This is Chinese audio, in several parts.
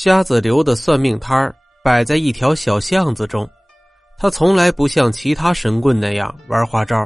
瞎子刘的算命摊儿摆在一条小巷子中，他从来不像其他神棍那样玩花招，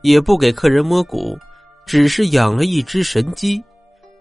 也不给客人摸骨，只是养了一只神鸡。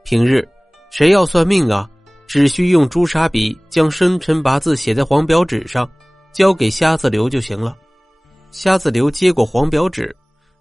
平日谁要算命啊，只需用朱砂笔将生辰八字写在黄表纸上，交给瞎子刘就行了。瞎子刘接过黄表纸，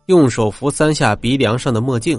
用手扶三下鼻梁上的墨镜，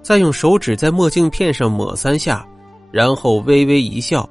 再用手指在墨镜片上抹三下，然后微微一笑。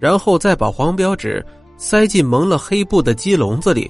然后再把黄标纸塞进蒙了黑布的鸡笼子里，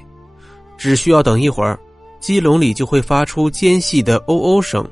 只需要等一会儿，鸡笼里就会发出尖细的哦哦声，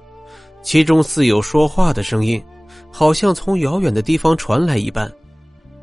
其中似有说话的声音，好像从遥远的地方传来一般。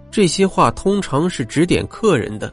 这些话通常是指点客人的：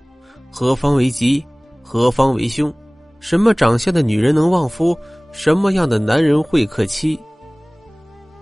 何方为吉，何方为凶，什么长相的女人能旺夫，什么样的男人会克妻。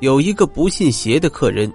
有一个不信邪的客人。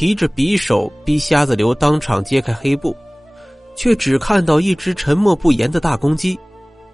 提着匕首逼瞎子刘当场揭开黑布，却只看到一只沉默不言的大公鸡。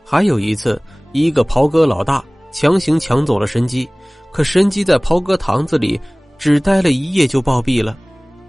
还有一次，一个袍哥老大强行抢走了神鸡，可神鸡在袍哥堂子里只待了一夜就暴毙了。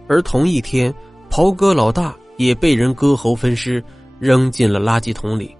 而同一天，袍哥老大也被人割喉分尸，扔进了垃圾桶里。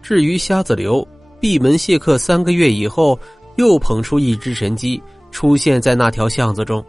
至于瞎子刘，闭门谢客三个月以后，又捧出一只神鸡，出现在那条巷子中。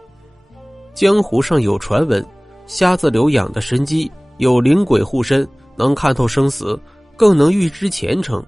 江湖上有传闻，瞎子刘养的神鸡有灵鬼护身，能看透生死，更能预知前程。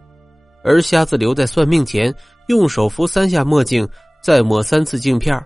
而瞎子刘在算命前用手扶三下墨镜，再抹三次镜片，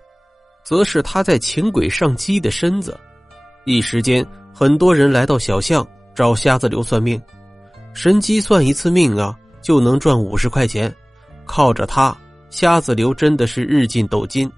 则是他在请鬼上鸡的身子。一时间，很多人来到小巷找瞎子刘算命。神机算一次命啊，就能赚五十块钱，靠着他，瞎子刘真的是日进斗金。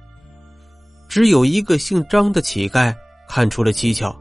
只有一个姓张的乞丐看出了蹊跷。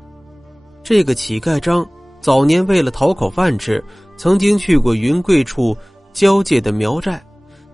这个乞丐张早年为了讨口饭吃，曾经去过云贵处交界的苗寨，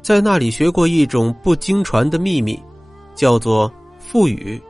在那里学过一种不经传的秘密，叫做腹语。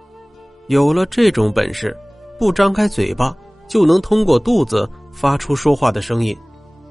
有了这种本事，不张开嘴巴就能通过肚子发出说话的声音。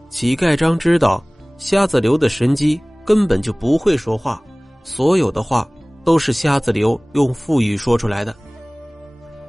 乞丐张知道瞎子刘的神机根本就不会说话，所有的话。都是瞎子刘用腹语说出来的。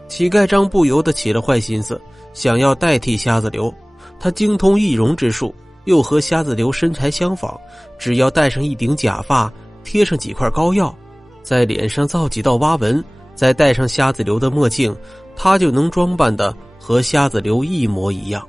乞丐张不由得起了坏心思，想要代替瞎子刘。他精通易容之术，又和瞎子刘身材相仿，只要戴上一顶假发，贴上几块膏药，在脸上造几道挖纹，再戴上瞎子刘的墨镜，他就能装扮的和瞎子刘一模一样。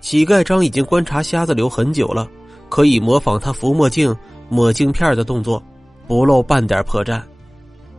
乞丐张已经观察瞎子刘很久了，可以模仿他扶墨镜、抹镜片的动作。不露半点破绽。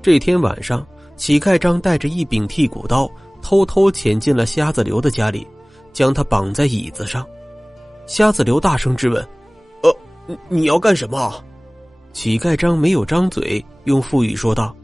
这天晚上，乞丐张带着一柄剔骨刀，偷偷潜进了瞎子刘的家里，将他绑在椅子上。瞎子刘大声质问：“呃，你要干什么？”乞丐张没有张嘴，用腹语说道：“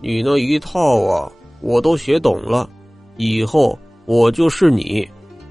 你那一套啊，我都学懂了，以后我就是你。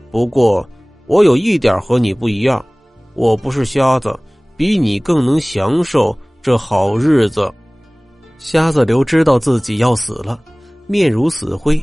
不过，我有一点和你不一样，我不是瞎子，比你更能享受。”这好日子，瞎子刘知道自己要死了，面如死灰，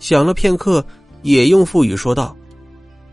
想了片刻，也用腹语说道：“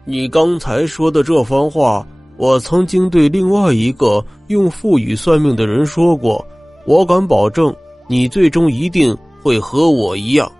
你刚才说的这番话，我曾经对另外一个用腹语算命的人说过，我敢保证，你最终一定会和我一样。”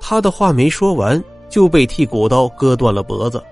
他的话没说完，就被剃骨刀割断了脖子。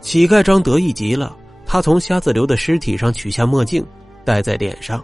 乞丐张得意极了，他从瞎子刘的尸体上取下墨镜。戴在脸上，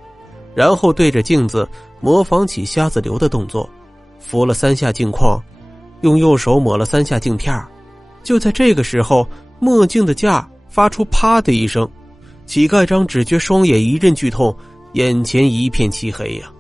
然后对着镜子模仿起瞎子刘的动作，扶了三下镜框，用右手抹了三下镜片就在这个时候，墨镜的架发出“啪”的一声，乞丐张只觉双眼一阵剧痛，眼前一片漆黑呀。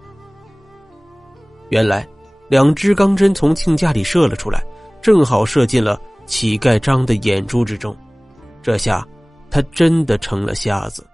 原来，两支钢针从镜架里射了出来，正好射进了乞丐张的眼珠之中。这下，他真的成了瞎子。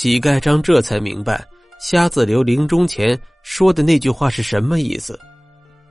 乞丐张这才明白，瞎子刘临终前说的那句话是什么意思。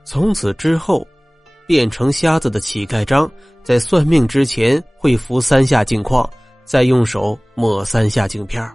从此之后，变成瞎子的乞丐张在算命之前会扶三下镜框，再用手抹三下镜片。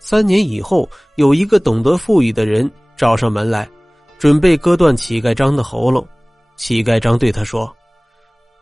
三年以后，有一个懂得富裕的人找上门来，准备割断乞丐张的喉咙。乞丐张对他说：“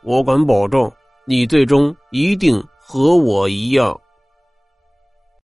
我敢保证，你最终一定和我一样。”